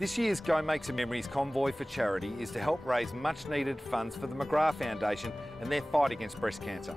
This year's Go Make Some Memories convoy for charity is to help raise much needed funds for the McGrath Foundation and their fight against breast cancer.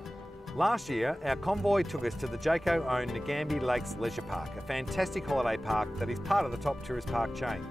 Last year, our convoy took us to the Jayco owned Nagambie Lakes Leisure Park, a fantastic holiday park that is part of the top tourist park chain.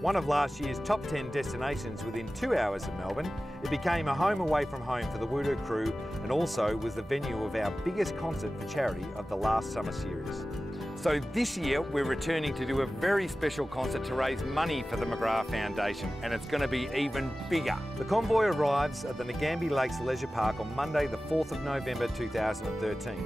One of last year's top 10 destinations within two hours of Melbourne, it became a home away from home for the WUDU crew and also was the venue of our biggest concert for charity of the last summer series. So this year we're returning to do a very special concert to raise money for the McGrath Foundation and it's going to be even bigger. The convoy arrives at the Nagambie Lakes Leisure Park on Monday the 4th of November 2013.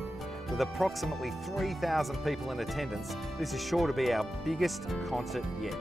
With approximately 3,000 people in attendance, this is sure to be our biggest concert yet.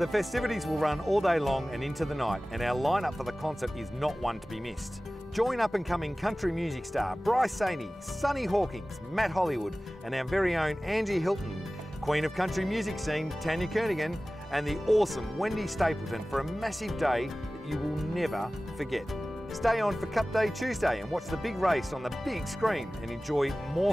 The festivities will run all day long and into the night, and our lineup for the concert is not one to be missed. Join up and coming country music star Bryce Sainty, Sonny Hawkins, Matt Hollywood, and our very own Angie Hilton, Queen of Country Music Scene Tania Kernaghan, and the awesome Wendy Stapleton for a massive day that you will never forget. Stay on for Cup Day Tuesday and watch the big race on the big screen and enjoy more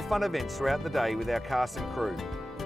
fun events throughout the day with our cast and crew.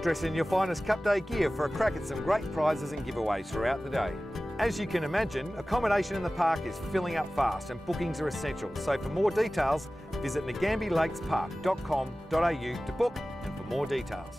Dress in your finest Cup Day gear for a crack at some great prizes and giveaways throughout the day. As you can imagine, accommodation in the park is filling up fast and bookings are essential. So for more details, visit nagambie-lakespark.com.au to book and for more details.